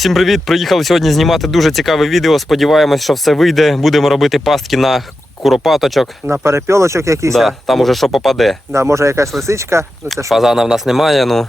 Всім привіт! Приїхали сьогодні знімати дуже цікаве відео. Сподіваємось, що все вийде. Будемо робити пастки на куропаточок. На перепілочок якийсь. Да, там уже що попаде. Да, може якась лисичка. Ну це? Фазана в нас немає. Ну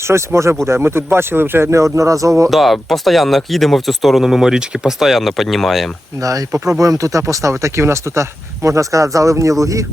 Щось може буде. Ми тут бачили вже неодноразово. да, постійно як їдемо в цю сторону мимо річки, постійно піднімаємо. Да, і попробуємо тут поставити. Такі у нас тут, можна сказати, заливні луги.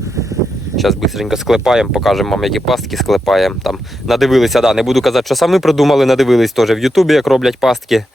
Зараз швидко склепаємо, покажемо вам, які пастки склепаємо. Там надивилися, да, не буду казати, що самі придумали, надивились теж в Ютубі, як роблять пастки.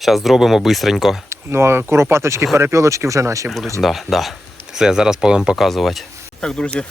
Зараз зробимо швидко. Ну а куропаточки, перепілочки вже наші будуть. Да, да. Все, зараз будемо показувати. Так, друзі,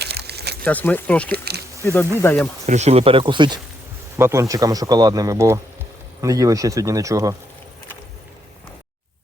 зараз ми трошки підобідаємо. Рішили перекусити батончиками шоколадними, бо не їли ще сьогодні нічого.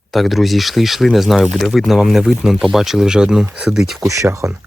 Так, друзі, йшли, йшли, не знаю, буде видно вам не видно. Побачили вже одну сидить в кущах. Он.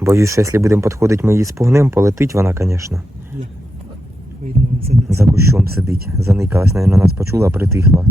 Боюсь, що якщо будемо підходити, ми її спугнемо, полетить вона, звісно. За кущом сидить. Заникалась, навіть нас почула, притихла.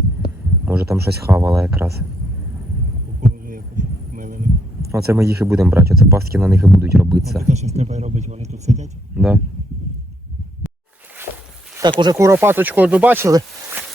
Може там щось хавала якраз. Оце ми їх і будемо брати, оце пастки на них і будуть робитися. Таке щось треба робити, вони тут сидять. Да. Так, уже куропаточку одну бачили.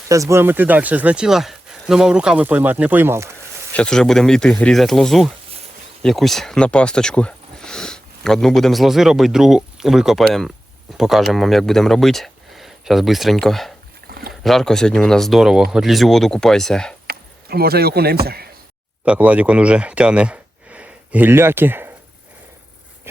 Зараз будемо йти далі. Злетіла, думав руками поймати, не поймав. Зараз вже будемо йти різати лозу якусь на пасточку. Одну будемо з лози робити, другу викопаємо. Покажемо вам, як будемо робити. Зараз швидко. Жарко сьогодні у нас здорово. От лізь у воду купайся. Може і окунемося. Так, Владик он уже тяне гілляки.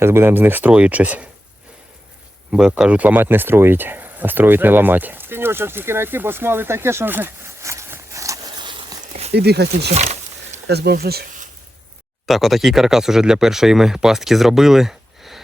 Зараз будемо з них строїти щось. Бо як кажуть, ламати не строїть, а строїть не ламати. Тіньочок тільки знайти, бо смали таке, що вже. І дихати ще. Зараз будемо щось. Так, отакий каркас уже для першої ми пастки зробили.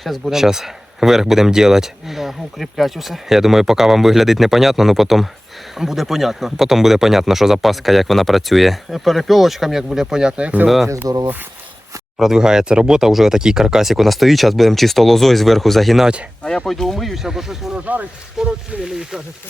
Зараз будемо Зараз верх будемо робити. да, укріпляти усе. Я думаю, поки вам виглядить непонятно, але потім Буде понятно. Потім буде понятно, що запаска, як вона працює. Перепілочкам як буде понятно, як це Да. вообще здорово. Продвигається робота, вже такий каркасик у нас стоїть, зараз будемо чисто лозою зверху загинати. А я пойду умиюся, бо щось воно жарить, скоро ціни мені кажеться.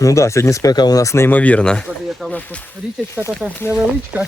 Ну так, да, сьогодні спека у нас неймовірна. Яка у нас тут річечка така невеличка.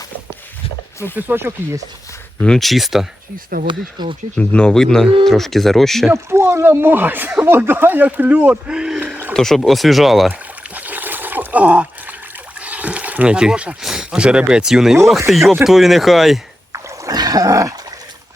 Ну, пісочок є. Ну чисто. Чиста водичка взагалі чиста. Дно видно, трошки заросше. Япона мать! Вода як льод. То щоб освіжала. Який Хороша. жеребець юний. Ох ти, йоп твою нехай.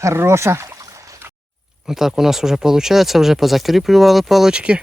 Хороша. Отак у нас вже виходить, вже позакріплювали палочки.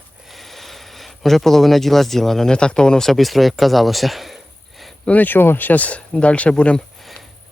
Вже половина діла зроблена. Не так то воно все швидко, як казалося. Ну нічого, зараз далі будемо.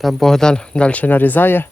Там Богдан далі нарізає.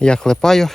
Я клепаю.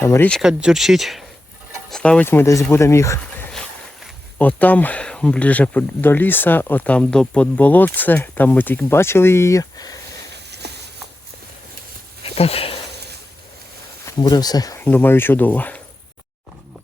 Там річка дзюрчить. Ставить ми десь будемо їх отам, ближе до ліса, отам до подболотце. Там ми тільки бачили її. Так. Буде все, думаю, чудово.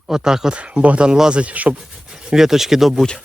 Отак от Богдан лазить, щоб віточки добуть.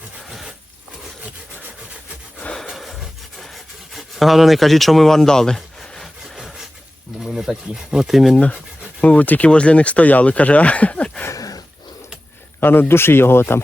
Гарно не кажіть, що ми вандали. Ми не такі. От іменно. Ми от тільки возле них стояли, каже. А, а ну душі його там.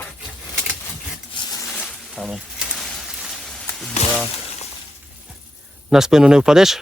На спину не впадеш?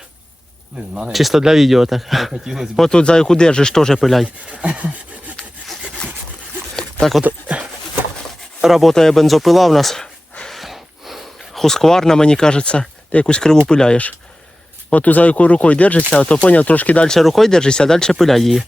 Не знаю. Чисто для відео так. От тут за яку держиш, теж пиляй. Так от работає бензопила у нас. Хускварна, мені кажеться. Ти якусь криву пиляєш. От за яку рукою держиться, то поняв, трошки далі рукою держишся, а далі пиляй її.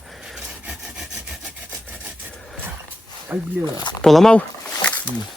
Ай, бля. Поламав?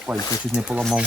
Пальці чуть не поламав.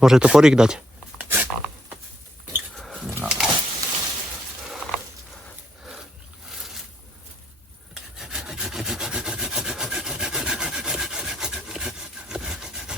Може топорик дати?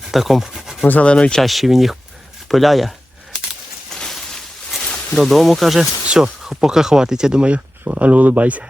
В такому зеленої чащі він їх пиляє. Додому каже, все, поки хватить, я думаю. А ну улибайся.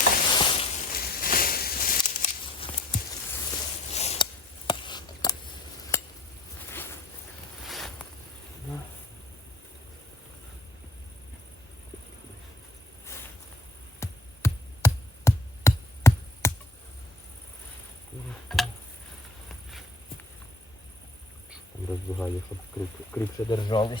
Роздвигаю, щоб кріпше держались.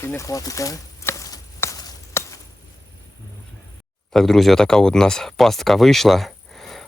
Чи не хватить, а? Так, друзі, отака от у нас пастка вийшла.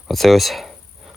Оце ось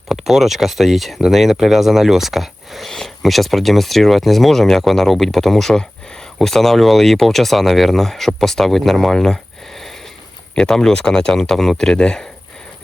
подпорочка стоїть, до неї не прив'язана льоска. Ми зараз продемонструвати не зможемо, як вона робить, тому що устанавливали її полчаса, мабуть, щоб поставити нормально. І там льоска натягнута внутрі де.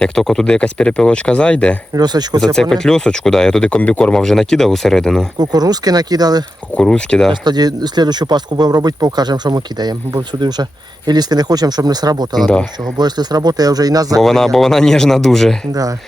Як тільки туди якась перепілочка зайде, Льосочку зацепить льосочку, да, я туди комбікорма вже накидав усередину. Кукурузки накидали. Кукурузки, да. Зараз тоді слідущу пастку будемо робити, покажемо, що ми кидаємо. Бо сюди вже і лізти не хочемо, щоб не сработало. Да. тому Бо якщо сработає, вже і нас Бо вона, бо вона ніжна дуже. Да.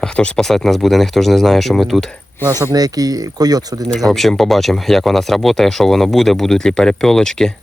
А хто ж спасати нас буде, ніхто ж не знає, що ми тут. Ну, щоб ніякий койот сюди не В общем, побачимо, як вона сработає, що воно буде, будуть ли перепьолочки.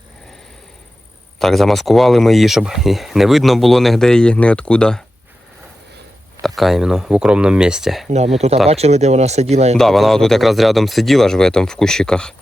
Так, замаскували ми її, щоб і не видно було нігде її, ні откуда. Така іменно в укромному місці. Да, ми тут Так. бачили, де вона сиділа. як Да, вона тут якраз рядом сиділа ж в этом, в кущиках.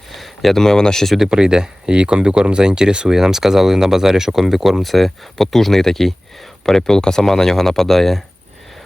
Я думаю, вона ще сюди прийде. Її комбікорм заінтересує. Нам сказали на базарі, що комбікорм це потужний такий. Перепілка сама на нього нападає.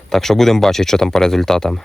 Так що будемо бачити, що там по результатам.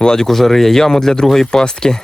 Владик уже риє яму для другої пастки.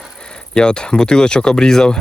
Я от бутилочок обрізав.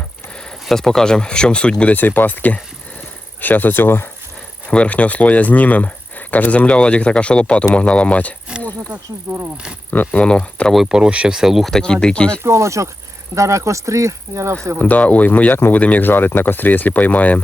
Зараз покажемо, в чому суть буде цієї пастки. Зараз оцього верхнього слоя знімемо. Каже, земля Владик така, що лопату можна ламати. Можна так, що здорово. Ну, воно травою порожче, все, луг такий дикий. Перепілочок, да на кострі, я на все готовий. Да, ой, ми як ми будемо їх жарити на кострі, якщо поймаємо?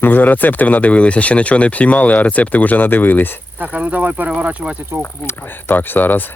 Ми вже рецепти надивилися, ще нічого не піймали, а рецепти вже надивились. Так, а ну давай переворачувати цього клумка. Так, зараз.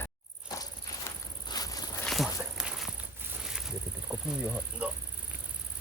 Я його. Да.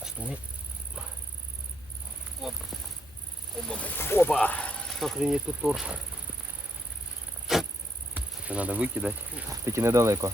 Стой. Оп. Опа. Охренеть тут торс. Це треба викидати. Тільки недалеко.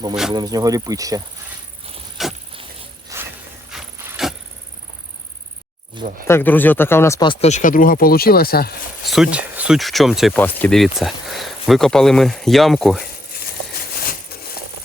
Бо ми будемо з нього ліпити ще. Так, друзі, отака у нас пасточка друга получилася. Суть, суть в чому цієї пастки, дивіться. Викопали ми ямку.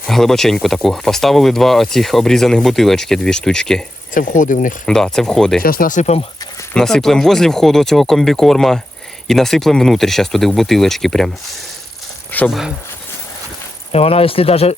Глибоченьку таку. Поставили два оцих обрізаних бутилочки, дві штучки. Це входи в них. Да, це входи. Зараз насипемо. Насиплемо возле входу цього комбікорма і насиплемо внутрі зараз туди в бутилочки прям. Щоб. І вона, якщо навіть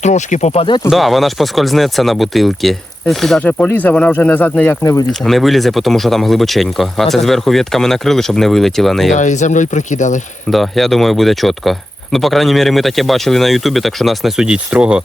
трошки попаде, туди, Да, вона ж поскользнеться на бутилки. якщо навіть полізе, вона вже назад ніяк не вилізе. Не вилізе, тому що там глибоченько. А, А це так- зверху ветками накрили, щоб не вилетіла неї. Да, і землею прикидали. Да, я думаю, буде чітко. Ну, по крайній мірі, ми таке бачили на Ютубі, так що нас не судіть строго.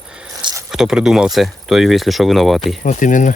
Хто придумав це, той, якщо що, винуватий. От іменно.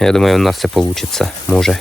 Я думаю, у нас це вийде. Може.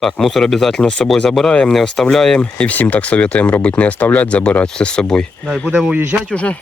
Так, мусор обов'язково з собою забираємо, не оставляємо. І всім так советуємо робити, не оставляти, забирати все з собою. Да, і будемо уїжджати вже.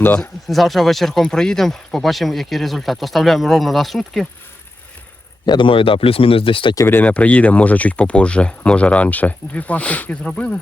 Да. Завтра вечірком проїдемо, побачимо, який результат. Оставляємо ровно на сутки. Я думаю, да, плюс-мінус десь в таке время приїдемо, може чуть попозже, може раніше. Дві пасточки зробили.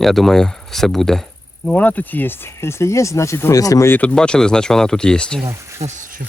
Я думаю, все буде. Ну вона тут є. Якщо є, значить Ну, якщо ми її тут бачили, значить вона тут є. Ну, да. Щас ще.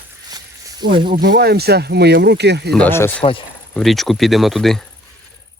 Ой, обмиваємося, миємо руки і Да, лягаємо щас. спати. В річку підемо туди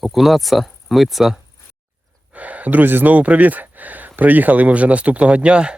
окунатися, митися. Друзі, знову привіт. Приїхали ми вже наступного дня.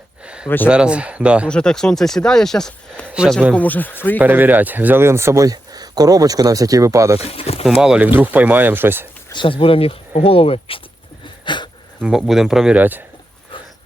Вечірком. Зараз да, Вже так сонце сідає, зараз Щас вечірком будемо уже приїхали. перевіряти. Взяли з собою коробочку на всякий випадок. Ну, мало ли, вдруг поймаємо щось. Зараз будемо їх голови. Будемо перевіряти.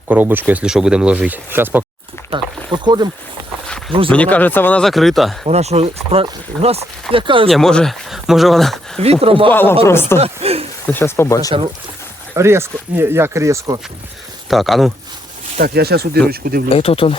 Коробочку, якщо що, будемо ложити. Зараз пок... Так, підходимо. Друзі, Мені вона, кажеться, вона закрита. вона що, спра... раз, яка Ні, може, може вона вітром упала махала. просто. Ну, зараз Так, а побачимо. ну, Різко, ні, як різко. Так, а ну. Так, я зараз у дирочку дивлюсь. І тут он.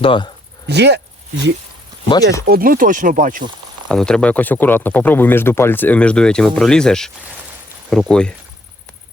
Да. Є, є, Бачиш? є, одну точно бачу. А ну треба якось акуратно. Попробуй між пальцями, між этими пролізеш рукою.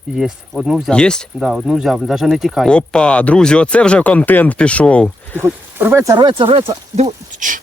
Є, одну взяв. Єсть? Да, одну взяв, навіть не тікай. Опа, друзі, оце вже контент пішов. Ти хоч... Рветься, рветься, рветься. Диви. Чш.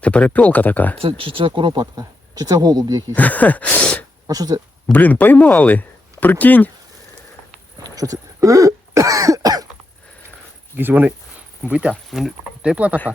Це перепілка така. Це, чи це куропатка? Чи це голуб якийсь? А що це? Блін, поймали. Прикинь. Що це? Якісь вони бита? Вони- Тепла така?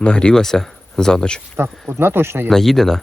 Нагрілася за ніч. Так, одна точно є. Наїдена.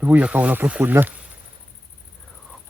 Диви, яка вона прикольна.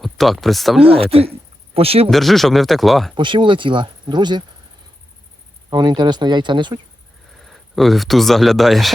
Отак, представляєте? Пошив, Держи, щоб не втекла. пошив улетіла. Друзі. А вони, інтересно, яйця несуть? Ой, В туз заглядаєш.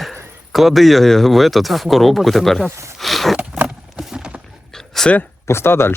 Клади його в, этот, в коробку тепер. Все, пуста далі.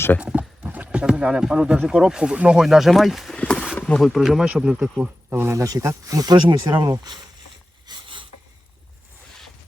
Зараз глянемо. А ну держи коробку, ногою нажимай. Ногою прижимай, щоб не втекло. Та вона наче так. Ну прижми все одно.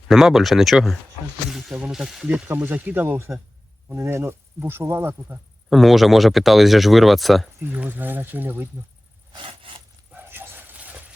Нема більше нічого. Зараз дивлюся, воно так клітками закидало все. Вони, не бушували тут. Може, може, питались же ж вирватися. Фі його знає, наче й не видно.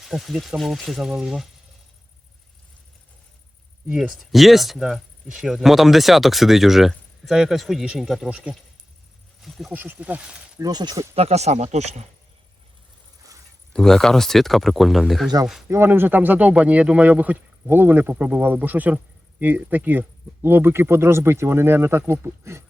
Так клітками взагалі завалило. Єсть. Єсть? Да, да. І ще одна. Мо там десяток сидить уже. Це якась худішенька трошки. Ти хочеш тут льосочка така сама, точно. Диви, яка розцвітка прикольна в них. Взяв. І вони вже там задовбані, я думаю, аби хоч голову не попробували, бо щось он і такі лобики подрозбиті, вони, мабуть, так луп...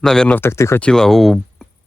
Навірно, втекти хотіла, у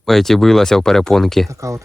еті билася в перепонки. Така от.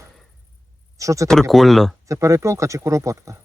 Що це таке? Прикольно. Це перепілка чи куропатка?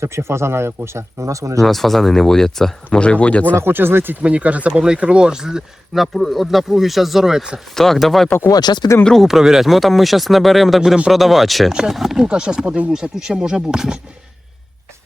Це взагалі фазана якусь. Ну, У нас вони У нас фазани не водяться. Може і Вона- Вона хоче злетіти, мені кажеться, бо в неї крило аж з- напру- од напруги зараз зорветься. Так, давай пакувати. Зараз підемо другу провіряти. Ми там ми зараз наберемо, так будемо продавати ще. Тут, ще- тут зараз подивлюся, тут ще може бути щось.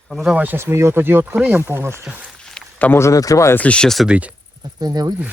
А ну давай зараз ми його тоді відкриємо повністю. Та може не відкриває, якщо ще сидить. Так це не видно.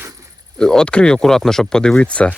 Відкрий акуратно, щоб подивитися.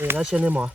Е, Наче нема.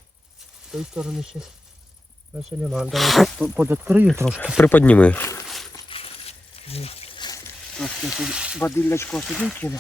З тої сторони ще. Наче нема. Давай по- подоткрию трошки. Приподніми. Трошки бадиллячко сидить кине.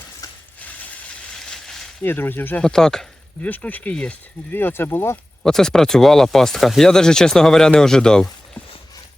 Ні, друзі, вже Отак. дві штучки є. Дві оце було. Оце спрацювала пастка. Я навіть, чесно говоря, не ожидав.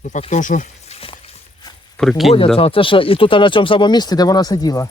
Ну так тому що Прикинь, водяться, да? а це ж і тут на цьому самому місці, де вона сиділа.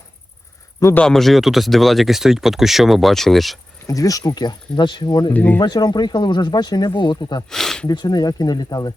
Ну да, ми ж її тут ось де Владик і стоїть під кущом, ми бачили ж. Дві штуки. Значить, вони Дві. ну, вечором приїхали, вже ж бачили, не було тут. Більше ніякі не літали.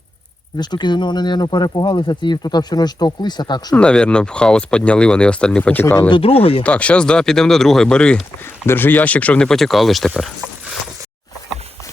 Дві штуки, ну вони, мабуть, перепугалися, ті тут всю ніч товклися, так що. Навірно, хаос підняли, вони остальні Ну, що, потікали. до другої. Так, зараз да, підемо до другої. Бери, держи ящик, щоб не потікали ж тепер.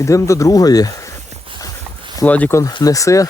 Ідемо до другої. Владікон несе.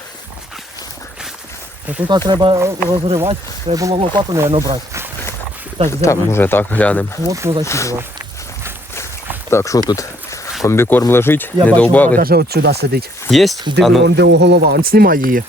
Тут треба розривати, треба було лопату, мабуть, брати. Так, Там вже так глянемо. От ну закидував. Так, що тут? Комбікорм лежить, Я не бачу, вона довбали. навіть от сюди сидить. Єсть? Диви, А ну. он де його голова, он знімай її.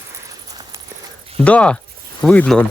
Да, видно. он.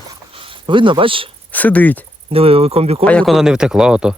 Видно, бачиш? Сидить. Диви, комбікорм. А як вона не втекла, ото?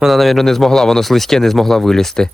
Вона, мабуть, не змогла, воно слизьке не змогла вилізти.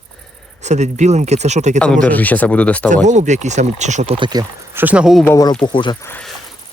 Сидить біленьке, це що таке? А Це ну може- держи, зараз я буду Це голуб якийсь чи що то таке? Щось на голуба воно похоже.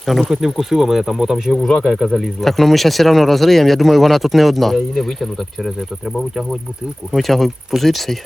А ну. хоч не вкусила мене там, бо там ще вужака, яка залізла. Так, ну ми зараз все одно розриємо, я думаю, вона тут не одна. Я її не витягну так через це, треба витягувати бутилку. Витягуй пузир цей.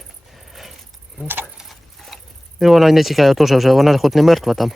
І вона й не тікає теж вже, вона хоч не мертва там.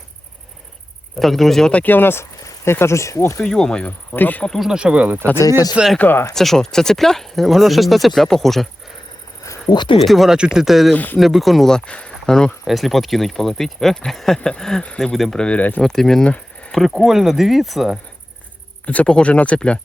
Так, друзі, отаке у нас, як кажуть, Ох ти йомаю, вона Ти- потужно шевелиться. А це яка. це що, це цепля? Воно щось на цепля похоже. Ух ти. Ти вона чуть не, те- не биконула. А ну, А якщо подкинуть, полетить? Не будемо перевіряти. от іменно. Прикольно, дивіться. Це похоже на цепля.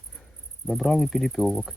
Набрали перепілок.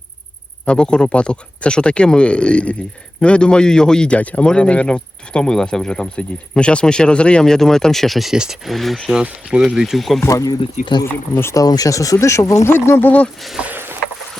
Або коропаток. Це що таке? Ми... Ну я думаю, його їдять. А може Вона, не. мабуть, втомилася вже там сидіти. Ну зараз ми ще розриємо, я думаю, там ще щось є. Ну, зараз, подожди, цю компанію до тих Так, ну ставимо зараз сюди, щоб вам видно було.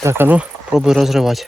Так, а ну, пробуй розривати.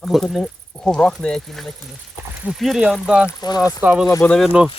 А ну не ховрах не які не накинув. Ну, пір'я, вона оставила, бо, напевно,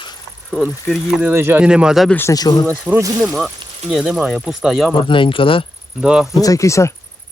вон, пір'їни лежать. І нема, да, більш нічого? Вроді нема. Ні, немає, пуста яма. Одненька, да? Да. Ну, Ну, це якийсь,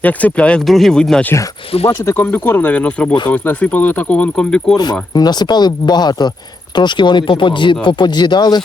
як цепля, як другий вид, наче. ну, бачите, комбікорм, напевно, сработав. Ось насипали такого комбікорма. Насипали багато. Трошки вони Ну, поподі... да. попод'їдали.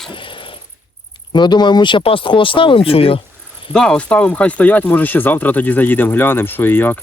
Ну, я думаю, ми ще пастку оставимо цю. сліди. Да, оставимо, хай стоять, може ще завтра тоді заїдемо, глянемо, що і як.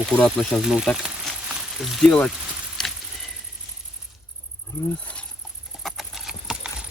Акуратно зараз знов так зробити.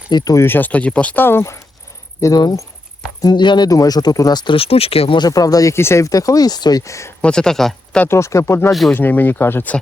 І тую зараз тоді поставимо. Ну, я не думаю, що тут у нас три штучки. Може, правда, якісь і втекли з цієї. Оце така. Та трошки поднадіжніше, мені кажеться.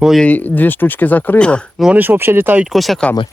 Ой, дві штучки закрило. Ну вони ж взагалі літають косяками.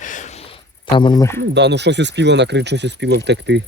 Там ми. Ну да, ну щось успіло накрити, щось успіло втекти.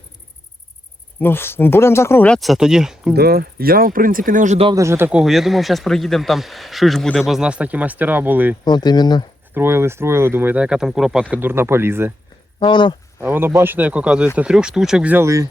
Ну, будемо закруглятися тоді. Да. Я, в принципі, не ожидав навіть такого. Я думав, зараз приїдемо, там шиш буде, бо з нас такі мастера були. От іменно. Строїли, строїли, думаю, та яка там куропатка дурна полізе. А воно. А воно, бачите, як оказується, трьох штучок взяли.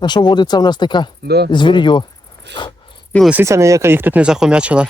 Та що водиться в нас така Да. звір'йо. І лисиця ніяка їх тут не захомячила.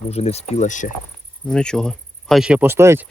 Може не вспіла ще. Ну нічого. Хай ще постоять.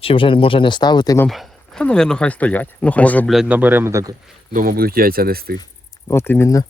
Чи вже може не ставитимем. Та, мабуть, хай стоять. Ну, хай Може, блядь, наберемо так. Дома будуть яйця нести. От іменно.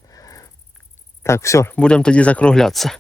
Так, все, будемо тоді закруглятися.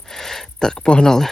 Так, погнали.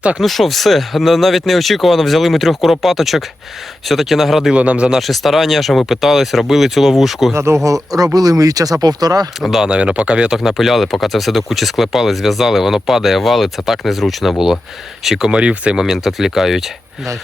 Так, ну що, все. Навіть неочікувано взяли ми трьох куропаточок. Все-таки наградило нам за наші старання, що ми питались, робили цю ловушку. Задовго робили ми її часа півтора. Да, навіть, поки віток напиляли, поки це все до кучі склепали, зв'язали, воно падає, валиться, так незручно було. Ще й комарів в цей момент відвлікають. Дай.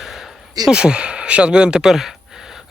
Ну що, зараз будемо тепер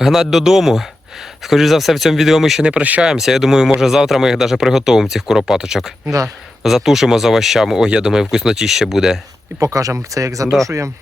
гнати додому. Скоріше за все, в цьому відео ми ще не прощаємося. Я думаю, може завтра ми їх навіть приготуємо, цих куропаточок. Да. Затушимо з овощами. Ой, я думаю, вкуснотіще буде. І покажемо це, як затушуємо.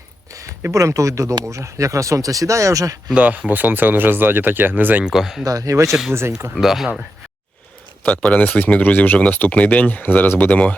І будемо тулити додому вже. Якраз сонце сідає вже. Да, бо сонце воно вже ззаді таке низенько. Да. І вечір близенько. Да. Погнали. Так, перенеслись ми, друзі, вже в наступний день. Зараз будемо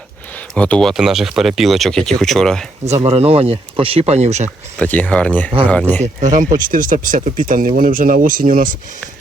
готувати наших перепілочок, яких Такі учора Замариновані, пощіпані вже. такі гарні. Гарні, гарні. такі. Грам по 450 опітані. Вони вже на осінь у нас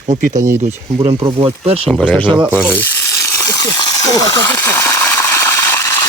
опітані йдуть. Будемо пробувати першим. Обережно положи.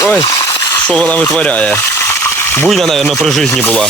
Ой, що вона витворяє? Буйна, мабуть, при житті була.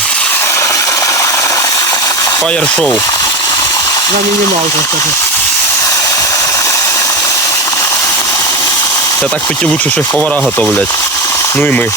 Фаєр-шоу. На мінімалку скажу. Це так такі лучше шеф-повара готовлять. Ну і ми.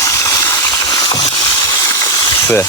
Все.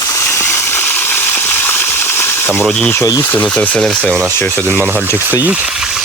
Там вроді нічого їсти, але це все не все. У нас ще ось один мангальчик стоїть.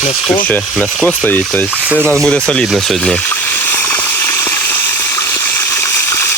М'яско. Тут ще м'яско стоїть, тобто це у нас буде солідно сьогодні.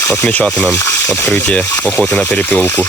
Отмічатимемо відкриття охоти на перепілку.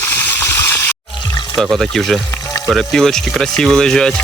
Так, отакі вже перепілочки красиві лежать.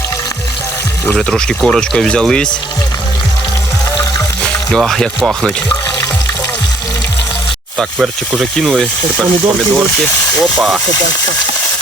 Уже трошки корочкою взялись. Ах, як пахнуть. Так, перчик уже кинули. Тепер помідорки помідорки. Опа!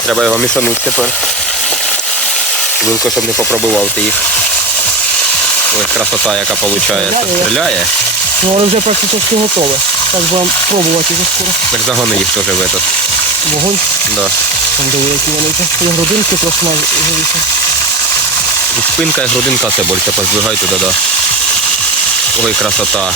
Треба його мішанути тепер. Вилко, щоб не попробував ти їх. Ось красота, яка виходить. Стріляє. Ну, вони вже практично готові. Так будемо пробувати вже скоро. Так загони їх теж в этот. Вогонь. Да. Там диви, які вони. І грудинки просмажилися. І спинка і грудинка це більше поздвигай туди, да. Ой, красота.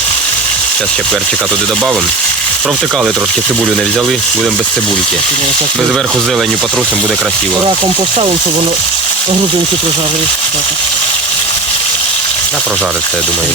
Зараз ще перчика туди додамо. Провтикали трошки, цибулю не взяли, будемо без цибульки. Ми зверху зеленю потрусимо, буде красиво. Раком поставив, щоб воно грудинки прожарили. Так, прожариться, я думаю.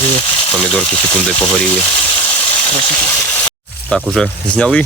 Помідорки секундою погоріли. Красота. Так, уже зняли.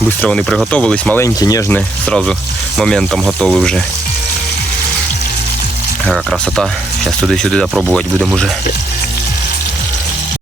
Быстро вони приготовились, маленькі, ніжні, сразу моментом готові вже. Красота. Зараз туди-сюди допробувати будемо вже.